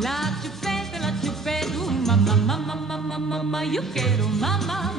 La chupeta, la chupeta, mamá, mamá, mamá, mamá, yo quiero, mamá,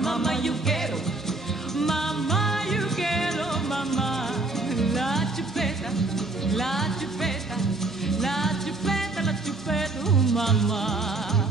mamá.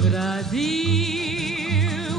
Brazil,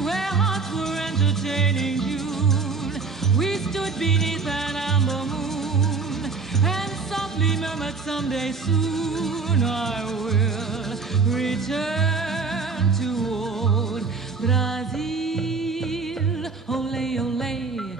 where hearts were entertaining June. We stood beneath an amber moon and softly murmured, Someday soon I will return to old Brazil. Ole, ole,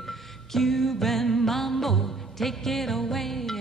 Cuban mambo, take it away.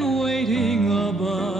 And waiting above.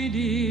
lady.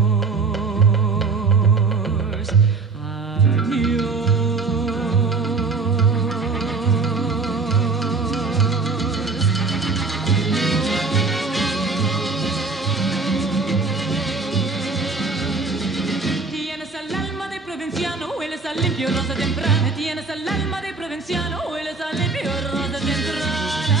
Hueles al limpio rosa temprana. Tienes el alma de provinciano, hueles al limpio rosa temprana.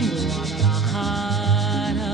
Guadalajara.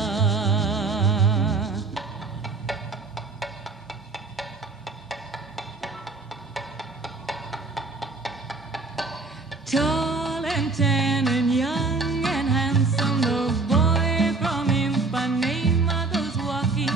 Tall and tan and young and handsome, the boy from Ipanema goes walking.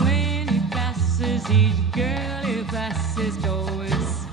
When he passes each girl, passes always.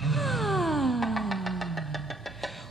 Ah.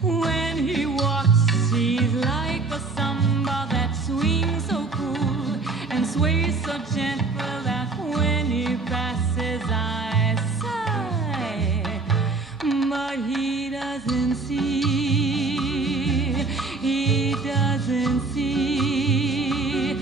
When he walks, he's like a samba that swings so cool and sways so gentle that when he passes, I sigh. But he doesn't see, he doesn't see,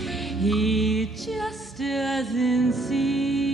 he just doesn't see.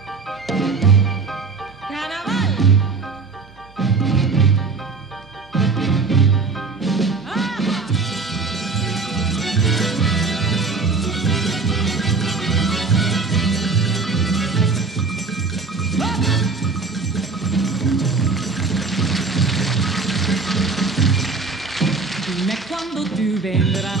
Vendrás.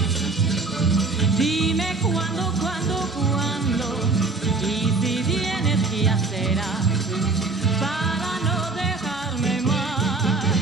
Dime cuándo, cuándo, cuándo. Y si vienes, ¿qué será? Para no dejarme más.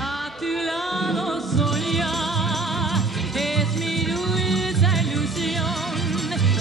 A tu lado soñar es mi dulce ilusión.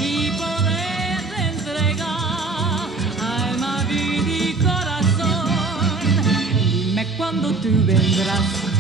Y poderte entregar alma, vida y corazón. Dime cuándo tú vendrás.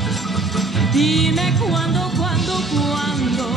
Dime cuándo, cuándo, cuándo.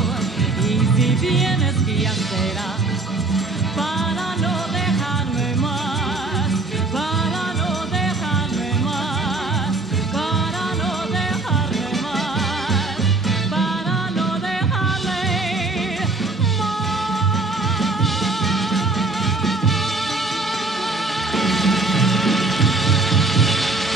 Y si vienes, ¿quién será?